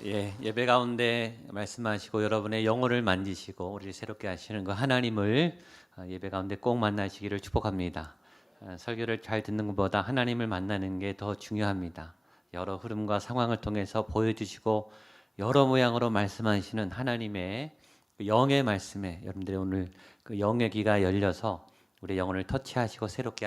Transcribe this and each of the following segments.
예, 예배 가운데 말씀하시고 여러분의 영혼을 만지시고 우리를 새롭게 하시는 그 하나님을 아, 예배 가운데 꼭 만나시기를 축복합니다. 아, 설교를 잘 듣는 것보다 하나님을 만나는 게 더 중요합니다. 여러 흐름과 상황을 통해서 보여주시고 여러 모양으로 말씀하시는 하나님의 그 영의 말씀에 여러분들의 오늘 그 영의 귀가 열려서 우리 영혼을 터치하시고 새롭게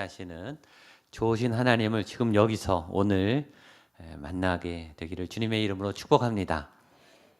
하시는 좋으신 하나님을 지금 여기서 오늘 에, 만나게 되기를 주님의 이름으로 축복합니다.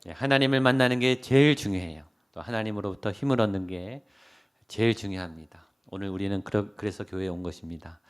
예, 하나님을 만나는 게 제일 중요해요. 또 하나님으로부터 힘을 얻는 게 제일 중요합니다. 오늘 우리는 그래서 교회에 온 것입니다.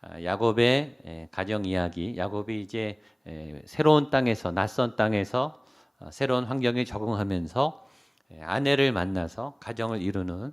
아, 야곱의 에, 가정 이야기, 야곱이 이제 에, 새로운 땅에서 낯선 땅에서 어, 새로운 환경에 적응하면서 에, 아내를 만나서 가정을 이루는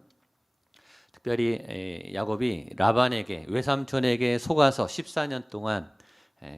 특별히 에, 야곱이 라반에게 외삼촌에게 속아서 14년 동안 에,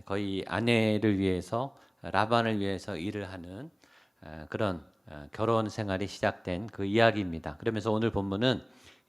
거의 아내를 위해서 라반을 위해서 일을 하는 어, 그런 어, 결혼 생활이 시작된 그 이야기입니다. 그러면서 오늘 본문은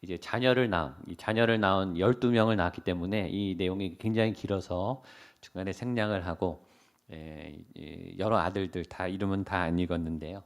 이제 자녀를 낳은 이 자녀를 낳은 12명을 낳았기 때문에 이 내용이 굉장히 길어서 중간에 생략을 하고 에, 이 여러 아들들 다 이름은 다 안 읽었는데요.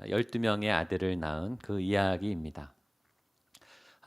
12명의 아들을 낳은 그 이야기입니다.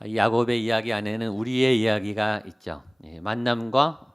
이 야곱의 이야기 안에는 우리의 이야기가 있죠. 예, 만남과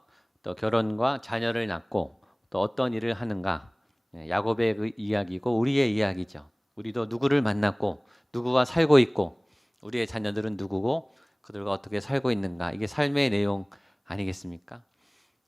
또 결혼과 자녀를 낳고 또 어떤 일을 하는가. 예, 야곱의 그 이야기고 우리의 이야기죠. 우리도 누구를 만났고 누구와 살고 있고 우리의 자녀들은 누구고 그들과 어떻게 살고 있는가. 이게 삶의 내용 아니겠습니까?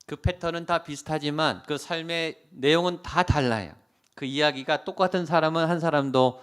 그 패턴은 다 비슷하지만 그 삶의 내용은 다 달라요. 그 이야기가 똑같은 사람은 한 사람도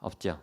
없죠.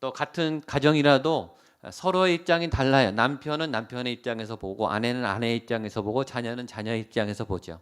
또 같은 가정이라도 서로의 입장이 달라요. 남편은 남편의 입장에서 보고 아내는 아내의 입장에서 보고 자녀는 자녀의 입장에서 보죠.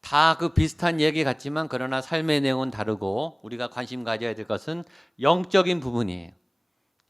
다 그 비슷한 얘기 같지만 그러나 삶의 내용은 다르고 우리가 관심 가져야 될 것은 영적인 부분이에요.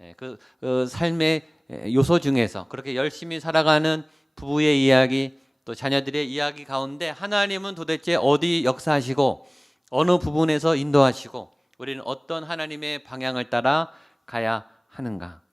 예, 그, 그 삶의 요소 중에서 그렇게 열심히 살아가는 부부의 이야기 또 자녀들의 이야기 가운데 하나님은 도대체 어디 역사하시고 어느 부분에서 인도하시고 우리는 어떤 하나님의 방향을 따라 가야 하는가?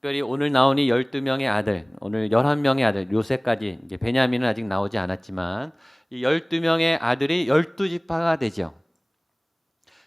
특별히 오늘 이 12명의 아들, 오늘 11명의 아들, 요셉까지 이제 베냐민은 아직 나오지 않았지만 이 12명의 아들이 12지파가 되죠.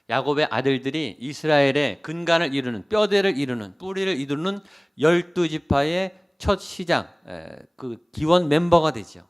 야곱의 아들들이 이스라엘의 근간을 이루는 뼈대를 이루는 뿌리를 이루는 12지파의 첫 시장 에, 그 기원 멤버가 되죠.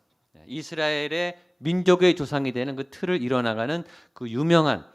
이스라엘의 민족의 조상이 되는 그 틀을 이뤄나가는 그 유명한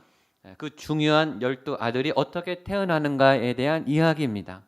에, 그 중요한 열두 아들이 어떻게 태어나는가에 대한 이야기입니다.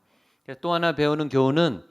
그래서 또 하나 배우는 교훈은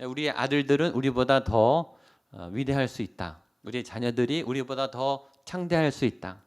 우리의 아들들은 우리보다 더 어, 위대할 수 있다. 우리의 자녀들이 우리보다 더 창대할 수 있다.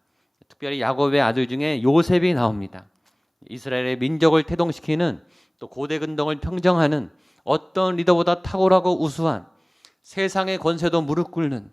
특별히 야곱의 아들 중에 요셉이 나옵니다. 이스라엘의 민족을 태동시키는 또 고대 근동을 평정하는 어떤 리더보다 탁월하고 우수한 세상의 권세도 무릎 꿇는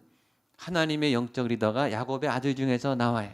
하나님의 영적 리더가 야곱의 아들 중에서 나와요.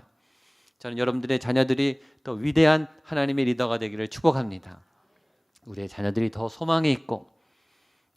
저는 여러분들의 자녀들이 더 위대한 하나님의 리더가 되기를 축복합니다. 우리의 자녀들이 더 소망이 있고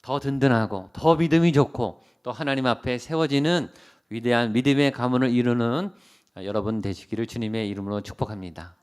더 든든하고 더 믿음이 좋고 또 하나님 앞에 세워지는 위대한 믿음의 가문을 이루는 여러분 되시기를 주님의 이름으로 축복합니다.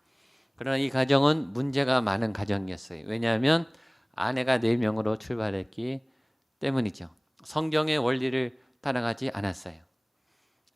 그러나 이 가정은 문제가 많은 가정이었어요. 왜냐하면 아내가 네 명으로 출발했기 때문이죠. 성경의 원리를 따라가지 않았어요.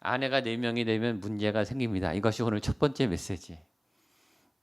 아내가 네 명이 되면 문제가 생깁니다. 이것이 오늘 첫 번째 메시지.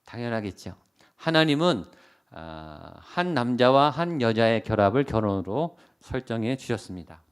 당연하겠죠. 하나님은 아, 한 남자와 한 여자의 결합을 결혼으로 설정해 주셨습니다.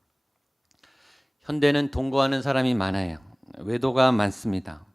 현대는 동거하는 사람이 많아요. 외도가 많습니다.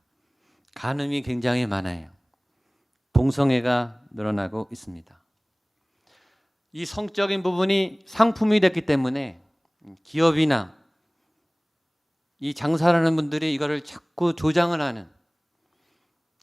간음이 굉장히 많아요. 동성애가 늘어나고 있습니다. 이 성적인 부분이 상품이 됐기 때문에 기업이나 이 장사하는 분들이 이거를 자꾸 조장을 하는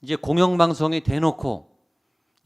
이제 공영방송에 대놓고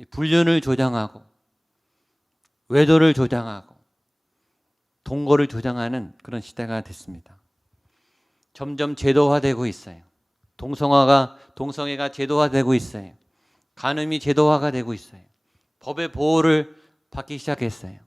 불륜을 조장하고 외도를 조장하고 동거를 조장하는 그런 시대가 됐습니다. 점점 제도화되고 있어요. 동성화가 동성애가 제도화되고 있어요. 간음이 제도화가 되고 있어요. 법의 보호를 받기 시작했어요.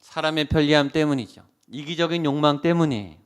사람의 편리함 때문이죠. 이기적인 욕망 때문이에요.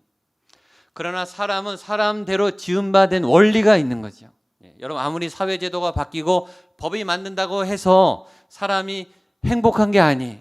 그러나 사람은 사람대로 지음받은 원리가 있는 거죠. 예, 여러분 아무리 사회 제도가 바뀌고 법이 만든다고 해서 사람이 행복한 게 아니에요.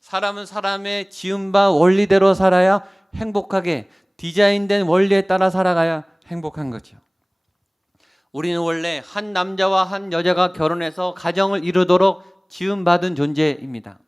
사람은 사람의 지음바 원리대로 살아야 행복하게 디자인된 원리에 따라 살아가야 행복한 거죠. 우리는 원래 한 남자와 한 여자가 결혼해서 가정을 이루도록 지음 받은 존재입니다.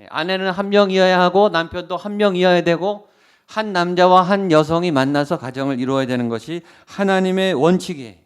예, 아내는 한 명이어야 하고 남편도 한 명이어야 되고 한 남자와 한 여성이 만나서 가정을 이루어야 되는 것이 하나님의 원칙이에요.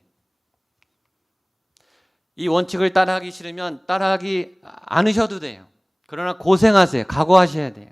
이 원칙을 따라하기 싫으면 따라하기 않으셔도 돼요. 그러나 고생하세요. 각오하셔야 돼요.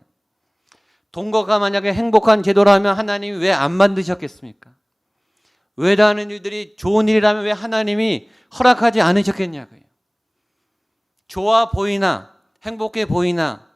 동거가 만약에 행복한 제도라면 하나님이 왜 안 만드셨겠습니까? 외다하는 일들이 좋은 일이라면 왜 하나님이 허락하지 않으셨겠냐고요. 좋아 보이나 행복해 보이나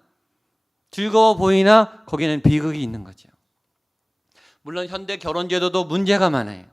즐거워 보이나 거기는 비극이 있는 거죠. 물론 현대 결혼 제도도 문제가 많아요.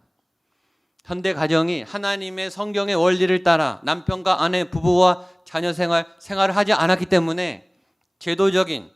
현대 가정이 하나님의 성경의 원리를 따라 남편과 아내, 부부와 자녀 생활 생활을 하지 않았기 때문에 제도적인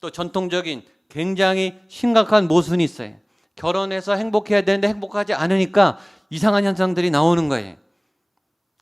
또 전통적인 굉장히 심각한 모순이 있어요. 결혼해서 행복해야 되는데 행복하지 않으니까 이상한 현상들이 나오는 거예요.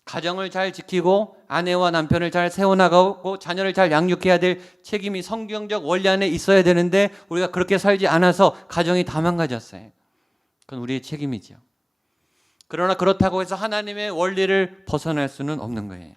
가정을 잘 지키고 아내와 남편을 잘 세워나가고 자녀를 잘 양육해야 될 책임이 성경적 원리 안에 있어야 되는데 우리가 그렇게 살지 않아서 가정이 다 망가졌어요. 그건 우리의 책임이죠. 그러나 그렇다고 해서 하나님의 원리를 벗어날 수는 없는 거예요.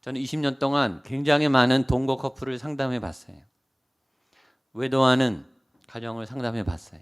저는 20년 동안 굉장히 많은 동거 커플을 상담해 봤어요. 외도하는 가정을 상담해 봤어요.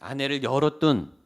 아내를 열었던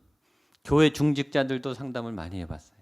교회 중직자들도 상담을 많이 해 봤어요.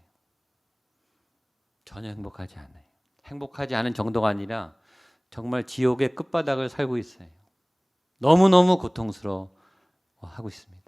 전혀 행복하지 않아요. 행복하지 않은 정도가 아니라 정말 지옥의 끝바닥을 살고 있어요. 너무너무 고통스러워 하고 있습니다.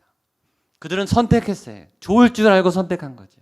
그들은 선택했어요. 좋을 줄 알고 선택한 거죠.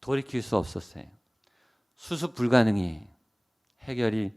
돌이킬 수 없었어요. 수습 불가능이에요. 해결이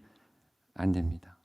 안 됩니다.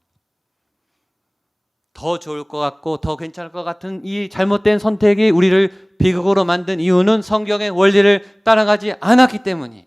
더 좋을 것 같고 더 괜찮을 것 같은 이 잘못된 선택이 우리를 비극으로 만든 이유는 성경의 원리를 따라가지 않았기 때문이.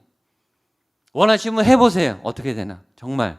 원하시면 해보세요. 어떻게 되나. 정말.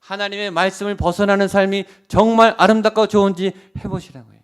하나님의 말씀을 벗어나는 삶이 정말 아름답고 좋은지 해보시라고요.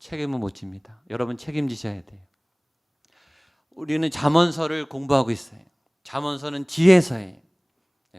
책임은 못 집니다. 여러분 책임지셔야 돼요. 우리는 잠언서를 공부하고 있어요. 잠언서는 지혜서예요.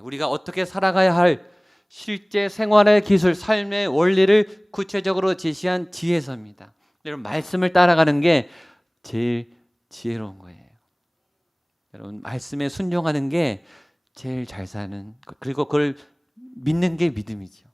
우리가 어떻게 살아가야 할 실제 생활의 기술, 삶의 원리를 구체적으로 제시한 지혜서입니다. 여러분 말씀을 따라가는 게 제일 지혜로운 거예요. 여러분 말씀에 순종하는 게 제일 잘 사는 그리고 그걸 믿는 게 믿음이죠.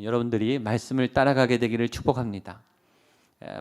여러분들이 말씀을 따라가게 되기를 축복합니다.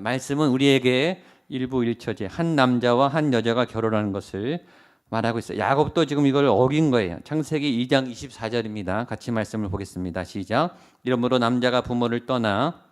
말씀은 우리에게 일부 일처제 한 남자와 한 여자가 결혼하는 것을 말하고 있어요. 야곱도 지금 이걸 어긴 거예요. 창세기 2장 24절입니다. 같이 말씀을 보겠습니다. 시작. 이러므로 남자가 부모를 떠나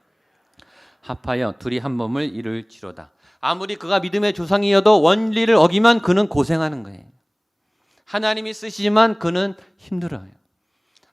합하여 둘이 한 몸을 이룰지로다. 아무리 그가 믿음의 조상이어도 원리를 어기면 그는 고생하는 거예요. 하나님이 쓰시지만 그는 힘들어요.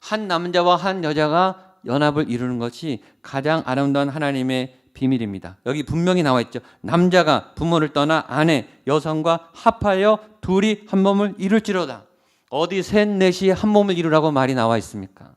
한 남자와 한 여자가 연합을 이루는 것이 가장 아름다운 하나님의 비밀입니다. 여기 분명히 나와 있죠. 남자가 부모를 떠나 아내, 여성과 합하여 둘이 한 몸을 이룰지로다. 어디 셋, 넷이 한 몸을 이루라고 말이 나와 있습니까?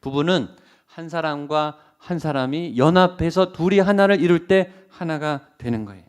부부는 한 사람과 한 사람이 연합해서 둘이 하나를 이룰 때 하나가 되는 거예요.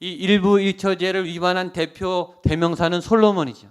이 일부 일처제를 위반한 대표 대명사는 솔로몬이죠.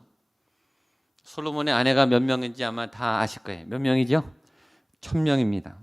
솔로몬의 아내가 몇 명인지 아마 다 아실 거예요. 몇 명이죠? 천 명입니다.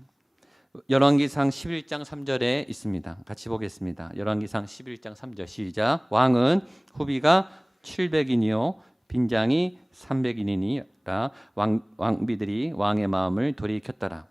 열왕기상 11장 3절에 있습니다. 같이 보겠습니다. 열왕기상 11장 3절 시작. 왕은 후비가 700인이요 빈장이 300인이니라 왕, 왕비들이 왕의 마음을 돌이켰더라.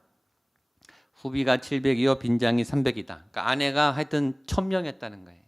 후비가 700이요 빈장이 300이다. 그러니까 아내가 하여튼 1000명이었다는 거예요.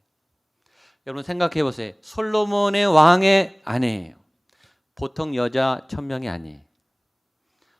여러분 생각해 보세요. 솔로몬의 왕의 아내예요. 보통 여자 1000명이 아니에요.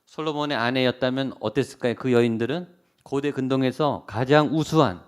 솔로몬의 아내였다면 어땠을까요? 그 여인들은 고대 근동에서 가장 우수한,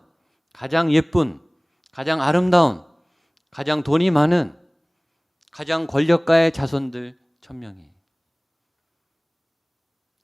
가장 예쁜, 가장 아름다운, 가장 돈이 많은, 가장 권력가의 자손들 천명이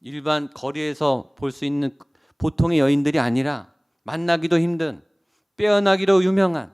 일반 거리에서 볼 수 있는 보통의 여인들이 아니라 만나기도 힘든, 빼어나기로 유명한,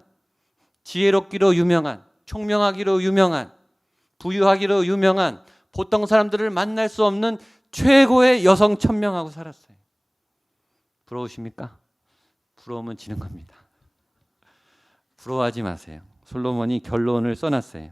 지혜롭기로 유명한, 총명하기로 유명한, 부유하기로 유명한 보통 사람들을 만날 수 없는 최고의 여성 천명하고 살았어요. 부러우십니까? 부러우면 지는 겁니다. 부러워하지 마세요. 솔로몬이 결론을 써놨어요.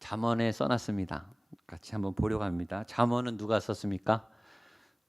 잠언에 써놨습니다. 같이 한번 보려고 합니다. 잠언은 누가 썼습니까?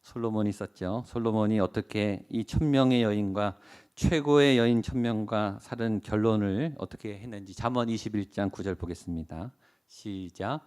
솔로몬이 썼죠. 솔로몬이 어떻게 이 천명의 여인과 최고의 여인 천명과 살은 결론을 어떻게 했는지 잠언 21장 9절 보겠습니다. 시작.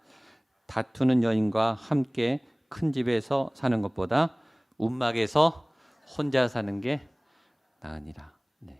다투는 여인과 함께 큰 집에서 사는 것보다 움막에서 혼자 사는 게 나으니라. 네.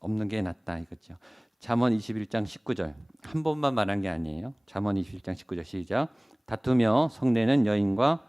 없는 게 낫다 이거죠. 잠언 21장 19절 한 번만 말한 게 아니에요. 잠언 21장 19절 시작. 다투며 성내는 여인과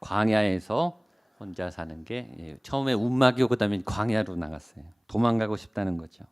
광야에서 혼자 사는 게 예, 처음에 움막이고 그다음에 광야로 나갔어요. 도망가고 싶다는 거죠.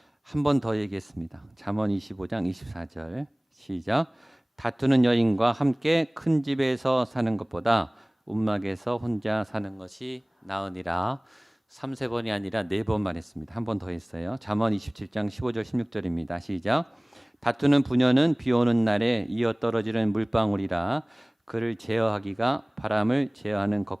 한 번 더 얘기했습니다. 잠언 25장 24절 시작. 다투는 여인과 함께 큰 집에서 사는 것보다 움막에서 혼자 사는 것이 나으니라. 3, 세 번이 아니라 네번 말했습니다. 한 번 더 했어요. 잠언 27장 15절 16절입니다. 시작. 다투는 부녀는 비 오는 날에 이어 떨어지는 물방울이라 그를 제어하기가 바람을 제어하는 것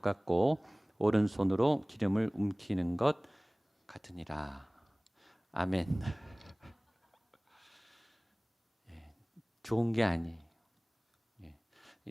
같고 오른손으로 기름을 움키는 것 같으니라. 아멘. 예, 좋은 게 아니에요.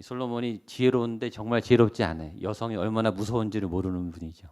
솔로몬이 지혜로운데 정말 지혜롭지 않아요. 여성이 얼마나 무서운지를 모르는 분이죠.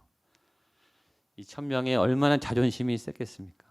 이 천명에 얼마나 자존심이 셌겠습니까?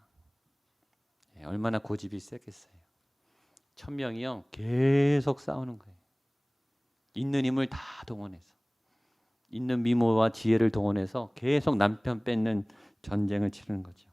예, 얼마나 고집이 셌겠어요. 천명이요 계속 싸우는 거예요. 있는 힘을 다 동원해서 있는 미모와 지혜를 동원해서 계속 남편 뺏는 전쟁을 치르는 거죠.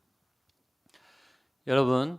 여러분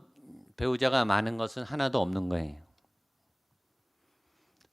배우자가 많은 것은 하나도 없는 거예요.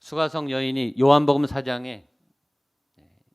수가성 여인이 요한복음 4장에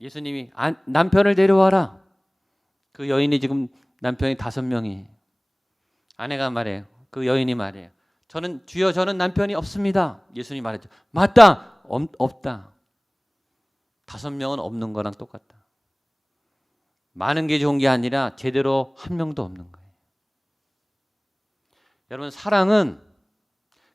예수님이 안- 남편을 데려와라. 그 여인이 지금 남편이 다섯 명이에요. 아내가 말해요. 그 여인이 말해요. 저는 주여 저는 남편이 없습니다. 예수님 말했죠. 맞다. 없, 없다. 다섯 명은 없는 거랑 똑같다. 많은 게 좋은 게 아니라 제대로 한 명도 없는 거예요. 여러분 사랑은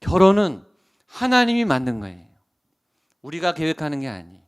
결혼은 하나님이 만든 거예요. 우리가 계획하는 게 아니에요.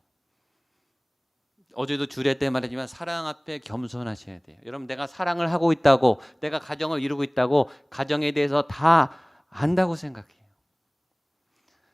어제도 주례 때 말했지만 사랑 앞에 겸손하셔야 돼요. 여러분 내가 사랑을 하고 있다고 내가 가정을 이루고 있다고 가정에 대해서 다 안다고 생각해요.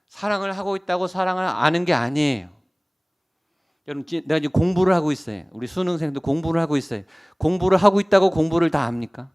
사랑을 하고 있다고 사랑을 아는 게 아니에요. 여러분 지- 내가 지금 공부를 하고 있어요. 우리 수능생도 공부를 하고 있어요. 공부를 하고 있다고 공부를 다 압니까?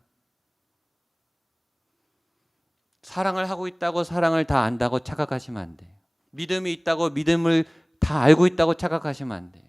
사랑을 하고 있다고 사랑을 다 안다고 착각하시면 안 돼요. 믿음이 있다고 믿음을 다 알고 있다고 착각하시면 안 돼요.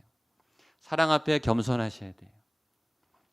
사랑 앞에 겸손하셔야 돼요.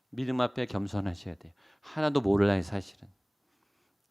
믿음 앞에 겸손하셔야 돼요. 하나도 몰라요, 사실은.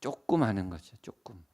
조금 아는 거죠, 조금.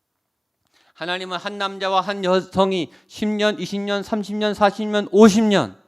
하나님은 한 남자와 한 여성이 10년, 20년, 30년, 40년, 50년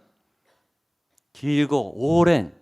길고 오랜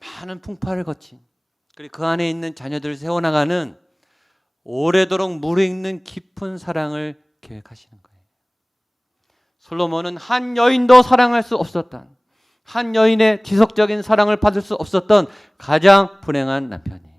많은 풍파를 거친 그리고 그 안에 있는 자녀들을 세워나가는 오래도록 무르익는 깊은 사랑을 계획하시는 거예요. 솔로몬은 한 여인도 사랑할 수 없었던 한 여인의 지속적인 사랑을 받을 수 없었던 가장 불행한 남편이에요.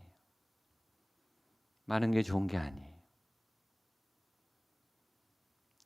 많은 게 좋은 게 아니에요.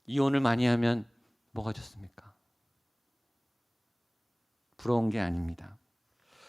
이혼을 많이 하면 뭐가 좋습니까? 부러운 게 아닙니다.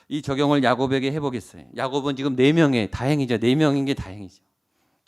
이 적용을 야곱에게 해보겠어요. 야곱은 지금 네 명에 다행이죠. 네 명인 게 다행이죠.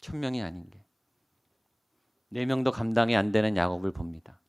천 명이 아닌 게. 네 명도 감당이 안 되는 야곱을 봅니다.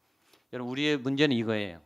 여러분 우리의 문제는 이거예요.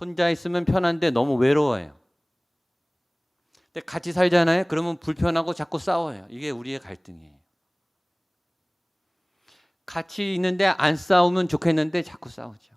혼자 있으면 편한데 너무 외로워요. 근데 같이 살잖아요. 그러면 불편하고 자꾸 싸워요. 이게 우리의 갈등이에요. 같이 있는데 안 싸우면 좋겠는데 자꾸 싸우죠.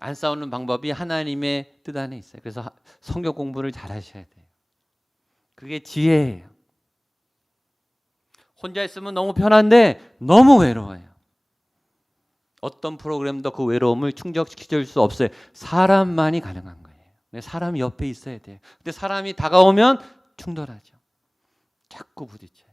안 싸우는 방법이 하나님의 뜻 안에 있어요. 그래서 하- 성경 공부를 잘 하셔야 돼요. 그게 지혜예요. 혼자 있으면 너무 편한데 너무 외로워요. 어떤 프로그램도 그 외로움을 충족시켜 줄 수 없어요. 사람만이 가능한 거예요. 사람이 옆에 있어야 돼요. 근데 사람이 다가오면 충돌하죠. 자꾸 부딪혀요.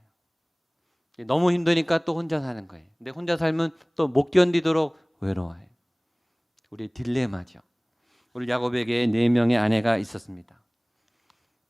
너무 힘드니까 또 혼자 사는 거예요. 근데 혼자 살면 또 못 견디도록 외로워요. 우리 딜레마죠. 우리 야곱에게 네 명의 아내가 있었습니다.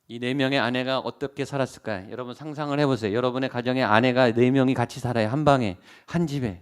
이 네 명의 아내가 어떻게 살았을까요? 여러분 상상을 해보세요. 여러분의 가정에 아내가 네 명이 같이 살아요. 한 방에, 한 집에.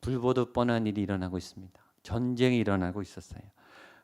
불보듯 뻔한 일이 일어나고 있습니다. 전쟁이 일어나고 있었어요.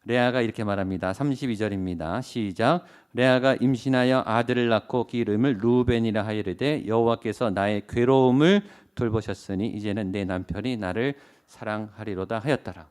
레아가 이렇게 말합니다. 32절입니다. 시작. 레아가 임신하여 아들을 낳고 그 이름을 루벤이라 하이르되 여호와께서 나의 괴로움을 돌보셨으니 이제는 내 남편이 나를 사랑하리로다 하였더라.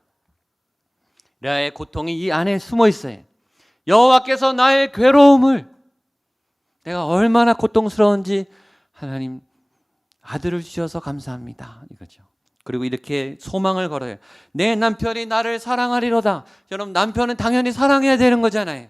레아의 고통이 이 안에 숨어 있어요. 여호와께서 나의 괴로움을 내가 얼마나 고통스러운지 하나님 아들을 주셔서 감사합니다. 이거죠. 그리고 이렇게 소망을 걸어요. 내 남편이 나를 사랑하리로다. 여러분 남편은 당연히 사랑해야 되는 거잖아요.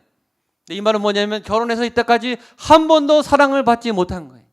이 말은 뭐냐면 결혼해서 이때까지 한 번도 사랑을 받지 못한 거예요.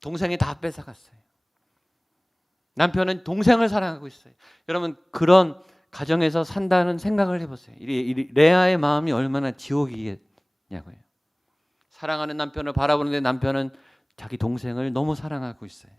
동생이 다 뺏어갔어요. 남편은 동생을 사랑하고 있어요. 여러분 그런 가정에서 산다는 생각을 해보세요. 레아의 마음이 얼마나 지옥이겠냐고요. 사랑하는 남편을 바라보는데 남편은 자기 동생을 너무 사랑하고 있어요.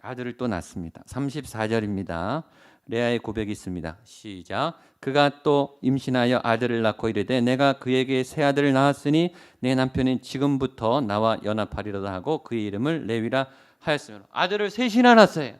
아들을 또 낳습니다. 34절입니다. 레아의 고백이 있습니다. 시작. 그가 또 임신하여 아들을 낳고 이르되 내가 그에게 새 아들을 낳았으니 내 남편이 지금부터 나와 연합하리로다 하고 그의 이름을 레위라 하였으며 아들을 셋이나 낳았어요.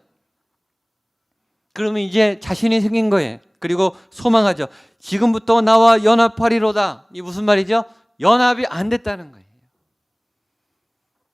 그러면 이제 자신이 생긴 거예요. 그리고 소망하죠. 지금부터 나와 연합하리로다. 이 무슨 말이죠? 연합이 안 됐다는 거예요.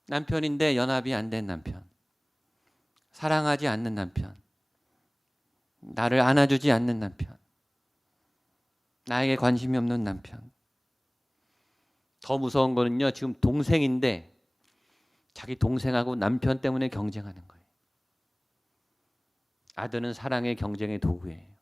남편인데 연합이 안 된 남편. 사랑하지 않는 남편. 나를 안아주지 않는 남편. 나에게 관심이 없는 남편. 더 무서운 거는요. 지금 동생인데 자기 동생하고 남편 때문에 경쟁하는 거예요. 아들은 사랑의 경쟁의 도구예요.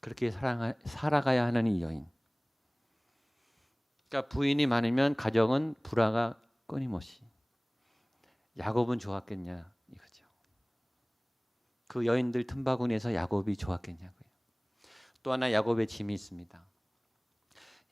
그렇게 살아, 살아가야 하는 이 여인. 그러니까 부인이 많으면 가정은 불화가 끊임없이. 야곱은 좋았겠냐 이거죠. 그 여인들 틈바구니에서 야곱이 좋았겠냐고요. 또 하나 야곱의 짐이 있습니다.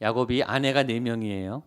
야곱이 아내가 네 명이에요.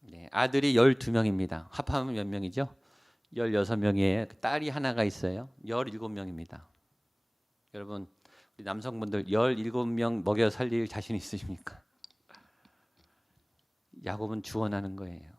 네, 아들이 12명입니다. 합하면 몇 명이죠? 16명이에요. 딸이 하나가 있어요. 17명입니다. 여러분 우리 남성분들 17명 먹여 살릴 자신 있으십니까? 야곱은 주원하는 거예요.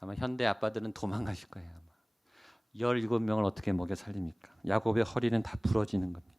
아마 현대 아빠들은 도망가실 거예요. 아마. 17명을 어떻게 먹여 살립니까? 야곱의 허리는 다 부러지는 겁니다.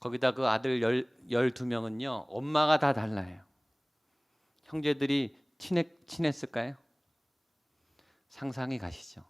거기다 그 아들 12명은요. 엄마가 다 달라요. 형제들이 친했, 친했을까요? 상상이 가시죠.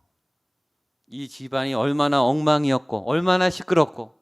이 집안이 얼마나 엉망이었고 얼마나 시끄럽고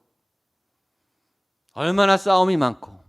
얼마나 싸움이 많고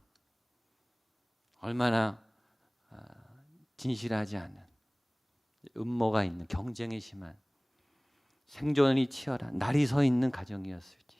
얼마나 아, 진실하지 않은 음모가 있는 경쟁이 심한 생존이 치열한 날이 서 있는 가정이었을지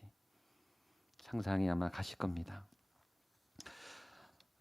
상상이 아마 가실 겁니다.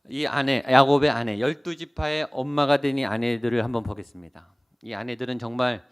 이 아내 야곱의 아내 열두 지파의 엄마가 된 이 아내들을 한번 보겠습니다. 이 아내들은 정말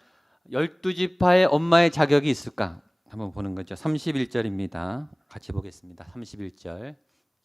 열두 지파의 엄마의 자격이 있을까 한번 보는 거죠. 31절입니다. 같이 보겠습니다. 31절.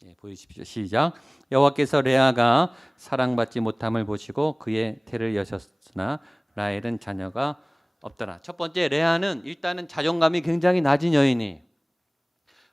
예, 보여주십시오. 시작. 여호와께서 레아가 사랑받지 못함을 보시고 그의 태를 여셨으나 라헬은 자녀가 없더라. 첫 번째 레아는 일단은 자존감이 굉장히 낮은 여인이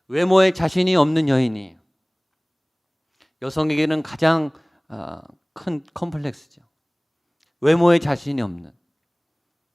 외모에 자신이 없는 여인이 여성에게는 가장 어, 큰 컴플렉스죠. 외모에 자신이 없는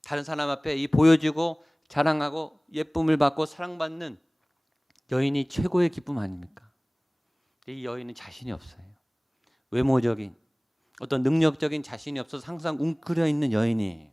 다른 사람 앞에 이 보여주고 자랑하고 예쁨을 받고 사랑받는 여인이 최고의 기쁨 아닙니까? 이 여인은 자신이 없어요. 외모적인 어떤 능력적인 자신이 없어서 항상 웅크려 있는 여인이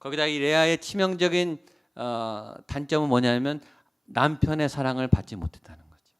거기다 이 레아의 치명적인 어, 단점은 뭐냐면 남편의 사랑을 받지 못했다는 거죠.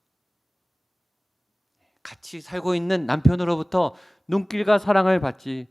같이 살고 있는 남편으로부터 눈길과 사랑을 받지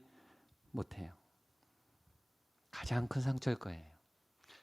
못해요. 가장 큰 상처일 거예요.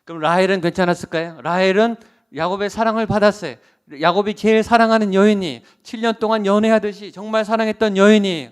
그럼 라헬은 괜찮았을까요? 라헬은 야곱의 사랑을 받았어요. 야곱이 제일 사랑하는 여인이 7년 동안 연애하듯이 정말 사랑했던 여인이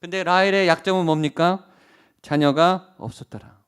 근데 라헬의 약점은 뭡니까? 자녀가 없었더라.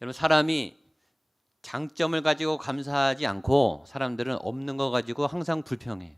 여러분 사람이 장점을 가지고 감사하지 않고 사람들은 없는 거 가지고 항상 불평해요.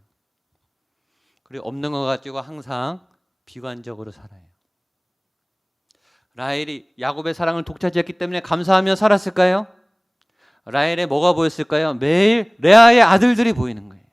그리고 없는 거 가지고 항상 비관적으로 살아요. 라헬이 야곱의 사랑을 독차지했기 때문에 감사하며 살았을까요? 라헬에 뭐가 보였을까요? 매일 레아의 아들들이 보이는 거예요.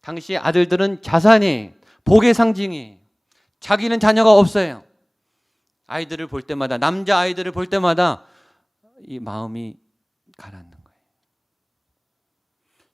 당시 아들들은 자산이 복의 상징이 자기는 자녀가 없어요. 아이들을 볼 때마다 남자 아이들을 볼 때마다 이 마음이 가라앉는 거예요.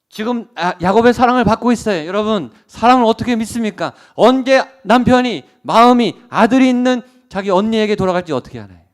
지금 아, 야곱의 사랑을 받고 있어요. 여러분 사랑을 어떻게 믿습니까? 언제 남편이 마음이 아들이 있는 자기 언니에게 돌아갈지 어떻게 알아요?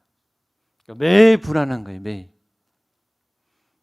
매일 불안한 거예요. 매일.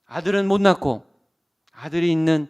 아들은 못 낳고 아들이 있는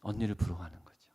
언니를 부러워하는 거죠.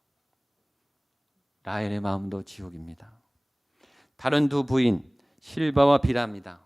라헬의 마음도 지옥입니다. 다른 두 부인 실바와 비라입니다.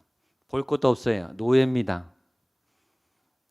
볼 것도 없어요. 노예입니다.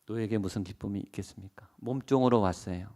노예에게 무슨 기쁨이 있겠습니까? 몸종으로 왔어요.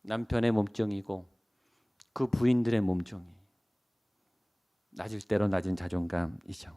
남편의 몸종이고 그 부인들의 몸종이 낮을 대로 낮은 자존감이죠.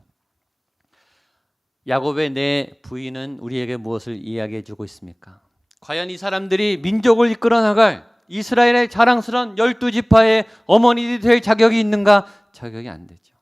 야곱의 내 부인은 우리에게 무엇을 이야기해 주고 있습니까? 과연 이 사람들이 민족을 이끌어 나갈 이스라엘의 자랑스러운 열두 지파의 어머니들이 될 자격이 있는가? 자격이 안 되죠.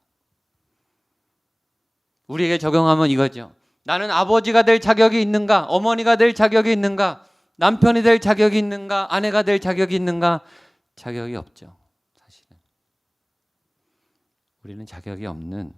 우리에게 적용하면 이거죠. 나는 아버지가 될 자격이 있는가? 어머니가 될 자격이 있는가? 남편이 될 자격이 있는가? 아내가 될 자격이 있는가? 자격이 없죠. 우리는 자격이 없는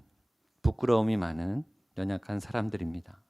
부끄러움이 많은 연약한 사람들입니다.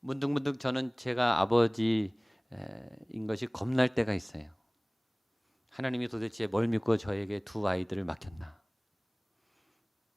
문득문득 저는 제가 아버지인 것이 겁날 때가 있어요. 하나님이 도대체 뭘 믿고 저에게 두 아이들을 맡겼나?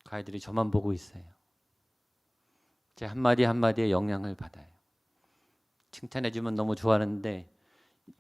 그 아이들이 저만 보고 있어요. 제 한마디 한마디에 영향을 받아요. 칭찬해주면 너무 좋아하는데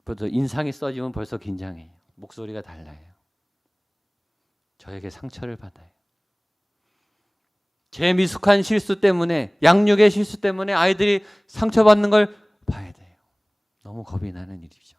벌써 인상이 써지면 벌써 긴장해요. 목소리가 달라요. 저에게 상처를 받아요. 제 미숙한 실수 때문에 양육의 실수 때문에 아이들이 상처받는 걸 봐야 돼요. 너무 겁이 나는 일이죠.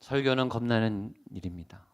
설교는 겁나는 일입니다.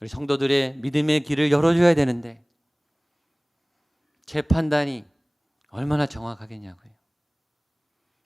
우리 성도들의 믿음의 길을 열어줘야 되는데 제 판단이 얼마나 정확하겠냐고요.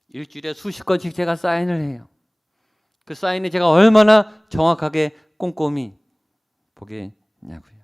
일주일에 수십 건씩 제가 사인을 해요. 그 사인을 제가 얼마나 정확하게 꼼꼼히 보겠냐고요.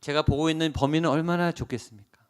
제가 보고 있는 범위는 얼마나 좋겠습니까?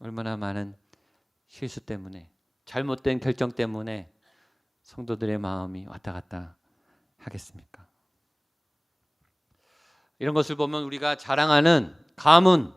얼마나 많은 실수 때문에 잘못된 결정 때문에 성도들의 마음이 왔다 갔다 하겠습니까? 이런 것을 보면 우리가 자랑하는 가문,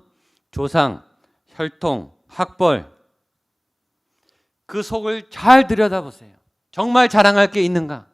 조상, 혈통, 학벌 그 속을 잘 들여다보세요. 정말 자랑할 게 있는가?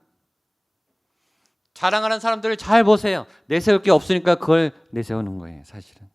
자랑하는 사람들을 잘 보세요. 내세울 게 없으니까 그걸 내세우는 거예요, 사실은.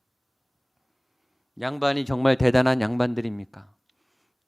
양반이 정말 대단한 양반들입니까?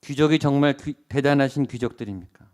귀족이 정말 귀, 대단하신 귀족들입니까?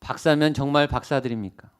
박사면 정말 박사들입니까?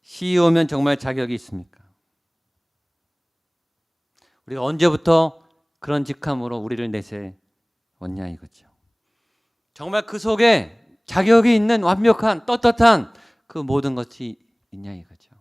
CEO면 정말 자격이 있습니까? 우리가 언제부터 그런 직함으로 우리를 내세웠냐 이거죠. 정말 그 속에 자격이 있는 완벽한 떳떳한 그 모든 것이 있냐 이거죠.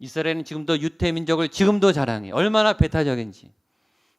이스라엘은 지금도 유태 민족을 지금도 자랑해. 얼마나 배타적인지.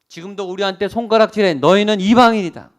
지금도 우리한테 손가락질해. 너희는 이방인이다.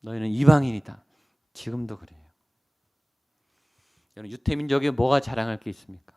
너희는 이방인이다. 지금도 그래요. 여러분 유태 민족이 뭐가 자랑할 게 있습니까?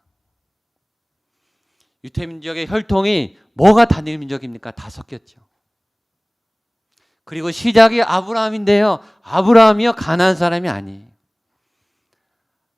유태 민족의 혈통이 뭐가 단일 민족입니까? 다 섞였죠. 그리고 시작이 아브라함인데요. 아브라함이요 가난한 사람이 아니에요.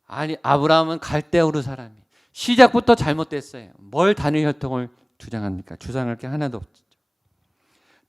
아니 아브라함은 갈대우르 사람이. 시작부터 잘못됐어요. 뭘 단일 혈통을 주장합니까? 주장할 게 하나도 없죠.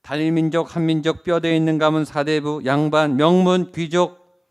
단일 민족, 한 민족, 뼈대 있는 가문, 사대부, 양반, 명문, 귀족.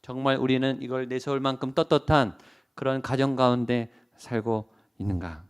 정말 우리는 이걸 내세울 만큼 떳떳한 그런 가정 가운데 살고 있는가?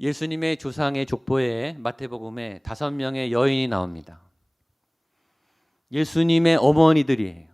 예수님의 조상의 족보에 마태복음에 다섯 명의 여인이 나옵니다. 예수님의 어머니들이에요.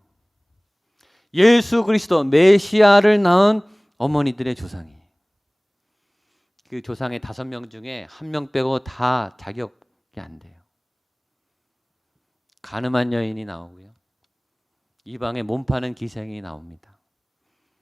예수 그리스도 메시아를 낳은 어머니들의 조상이에요. 그 조상의 다섯 명 중에 한 명 빼고 다 자격이 안 돼요. 가늠한 여인이 나오고요. 이방에 몸 파는 기생이 나옵니다.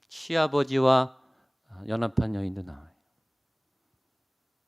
시아버지와 연합한 여인도 나와요.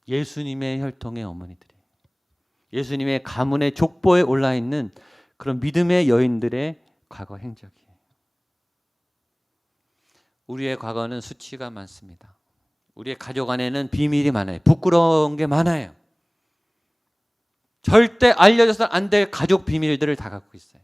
예수님의 혈통의 어머니들이 예수님의 가문의 족보에 올라 있는 그런 믿음의 여인들의 과거 행적이에요. 우리의 과거는 수치가 많습니다. 우리의 가족 안에는 비밀이 많아요. 부끄러운 게 많아요. 절대 알려져서 안 될 가족 비밀들을 다 갖고 있어요.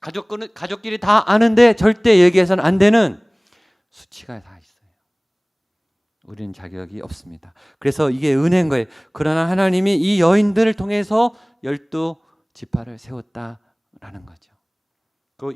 가족은 가족끼리 다 아는데 절대 얘기해서는 안 되는 수치가 다. 우리는 자격이 없습니다. 그래서 이게 은혜인 거예요. 그러나 하나님이 이 여인들을 통해서 열두 지파를 세웠다라는 거죠.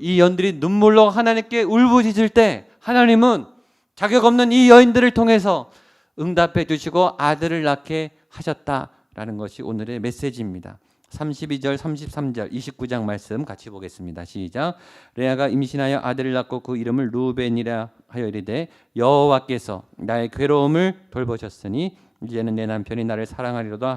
이 연들이 눈물로 하나님께 울부짖을 때 하나님은 자격 없는 이 여인들을 통해서 응답해 주시고 아들을 낳게 하셨다라는 라는 것이 오늘의 메시지입니다. 32절, 33절, 29장 말씀 같이 보겠습니다. 시작. 레아가 임신하여 아들을 낳고 그 이름을 루벤이라 하여 이르되 여호와께서 나의 괴로움을 돌보셨으니 이제는 내 남편이 나를 사랑하리로다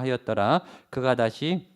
하였더라. 그가 다시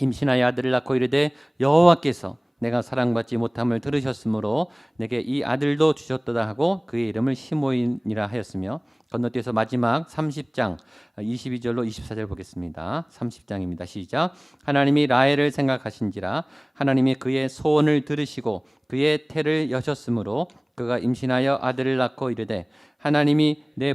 임신하여 아들을 낳고 이르되 여호와께서 내가 사랑받지 못함을 들으셨으므로 내게 이 아들도 주셨도다 하고 그의 이름을 시모인이라 하였으며 건너뛰어서 마지막 30장 22절로 24절 보겠습니다. 30장입니다. 시작. 하나님이 라헬을 생각하신지라 하나님이 그의 소원을 들으시고 그의 태를 여셨으므로 그가 임신하여 아들을 낳고 이르되 하나님이 내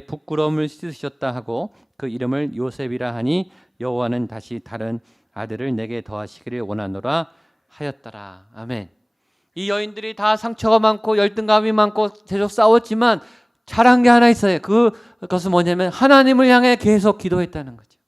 부끄러움을 씻으셨다 하고 그 이름을 요셉이라 하니 여호와는 다시 다른 아들을 내게 더하시기를 원하노라 하였더라. 아멘. 이 여인들이 다 상처가 많고 열등감이 많고 계속 싸웠지만 잘한 게 하나 있어요. 그, 그것은 뭐냐면 하나님을 향해 계속 기도했다는 거죠.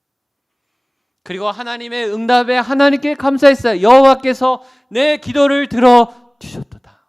그리고 하나님의 응답에 하나님께 감사했어요. 여호와께서 내 기도를 들어 주셨도다.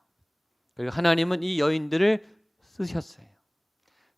그리고 하나님은 이 여인들을 쓰셨어요.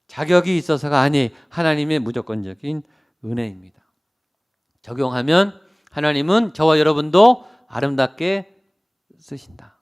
자격이 있어서가 아니 하나님의 무조건적인 은혜입니다. 적용하면 하나님은 저와 여러분도 아름답게 쓰신다.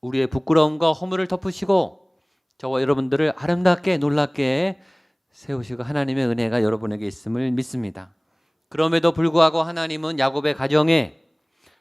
우리의 부끄러움과 허물을 덮으시고 저와 여러분들을 아름답게 놀랍게 세우시고 하나님의 은혜가 여러분에게 있음을 믿습니다. 그럼에도 불구하고 하나님은 야곱의 가정에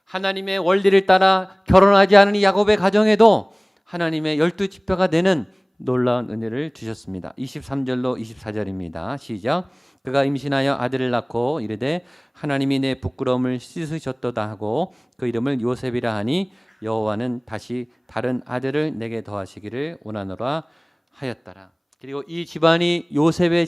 하나님의 원리를 따라 결혼하지 않은 이 야곱의 가정에도 하나님의 열두 지표가 되는 놀라운 은혜를 주셨습니다. 23절로 24절입니다. 시작. 그가 임신하여 아들을 낳고 이르되 하나님이 내 부끄러움을 씻으셨도다 하고 그 이름을 요셉이라 하니 여호와는 다시 다른 아들을 내게 더하시기를 원하노라 하였더라. 그리고 이 집안이 요셉의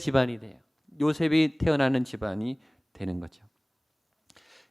집안이 돼요. 요셉이 태어나는 집안이 되는 거죠.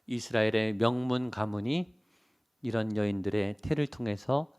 이스라엘의 명문 가문이 이런 여인들의 태를 통해서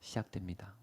시작됩니다.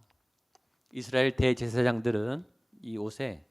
이스라엘 대제사장들은 이 옷에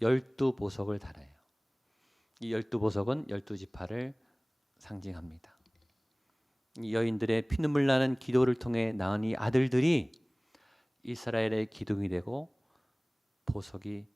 열두 보석을 달아요. 이 열두 보석은 열두 지파를 상징합니다. 이 여인들의 피눈물 나는 기도를 통해 낳은 이 아들들이 이스라엘의 기둥이 되고 보석이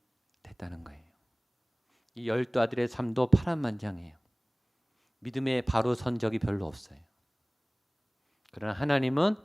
됐다는 거예요. 이 열두 아들의 삶도 파란만장해요. 믿음의 바로 선 적이 별로 없어요. 그러나 하나님은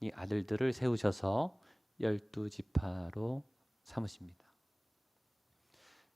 이 아들들을 세우셔서 열두 지파로 삼으십니다.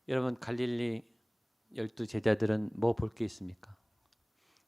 여러분 갈릴리 열두 제자들은 뭐 볼 게 있습니까?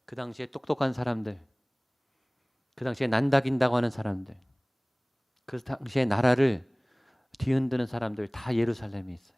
그 당시에 똑똑한 사람들, 그 당시에 난다긴다고 하는 사람들, 그 당시에 나라를 뒤흔드는 사람들 다 예루살렘에 있어요.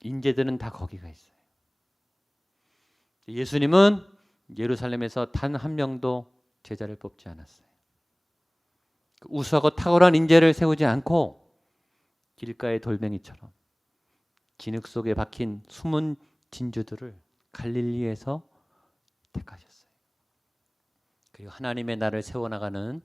인재들은 다 거기가 있어요. 예수님은 예루살렘에서 단 한 명도 제자를 뽑지 않았어요. 그 우수하고 탁월한 인재를 세우지 않고 길가의 돌멩이처럼 진흙 속에 박힌 숨은 진주들을 갈릴리에서 택하셨어요. 그리고 하나님의 나를 세워나가는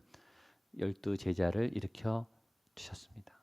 열두 제자를 일으켜 주셨습니다.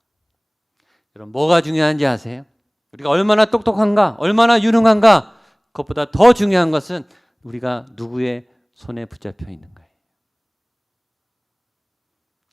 여러분 뭐가 중요한지 아세요? 우리가 얼마나 똑똑한가, 얼마나 유능한가, 그것보다 더 중요한 것은 우리가 누구의 손에 붙잡혀 있는 거예요.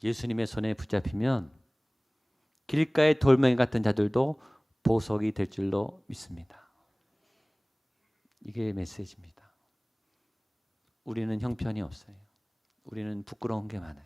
예수님의 손에 붙잡히면 길가의 돌멩이 같은 자들도 보석이 될 줄로 믿습니다. 이게 메시지입니다. 우리는 형편이 없어요. 우리는 부끄러운 게 많아요.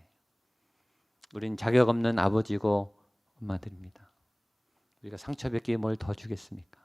우리는 자격 없는 아버지고 엄마들입니다. 우리가 상처받기에 뭘 더 주겠습니까?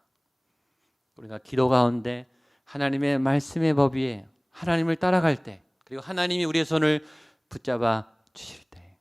우리가 기도 가운데 하나님의 말씀의 법 위에 하나님을 따라갈 때 그리고 하나님이 우리의 손을 붙잡아 주실 때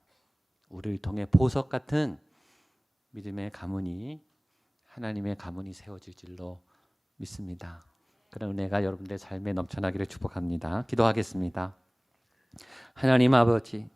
우리를 통해 보석 같은 믿음의 가문이 하나님의 가문이 세워질 줄로 믿습니다. 그런 은혜가 여러분들의 삶에 넘쳐나기를 축복합니다. 기도하겠습니다. 하나님 아버지,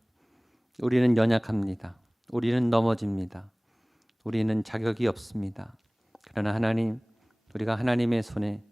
우리는 연약합니다. 우리는 넘어집니다. 우리는 자격이 없습니다. 그러나 하나님, 우리가 하나님의 손에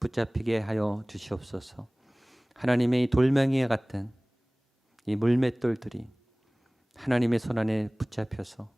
붙잡히게 하여 주시옵소서. 하나님의 돌멩이 같은 이 물맷돌들이 하나님의 손 안에 붙잡혀서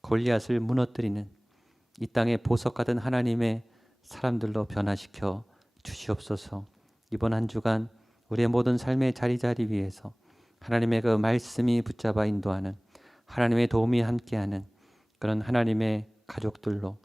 골리앗을 무너뜨리는 이 땅의 보석 같은 하나님의 사람들로 변화시켜 주시옵소서. 이번 한 주간 우리의 모든 삶의 자리자리 위에서 하나님의 그 말씀이 붙잡아 인도하는 하나님의 도움이 함께하는 그런 하나님의 가족들로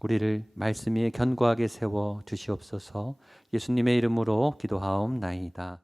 우리를 말씀 위에 견고하게 세워 주시옵소서. 예수님의 이름으로 기도하옵나이다.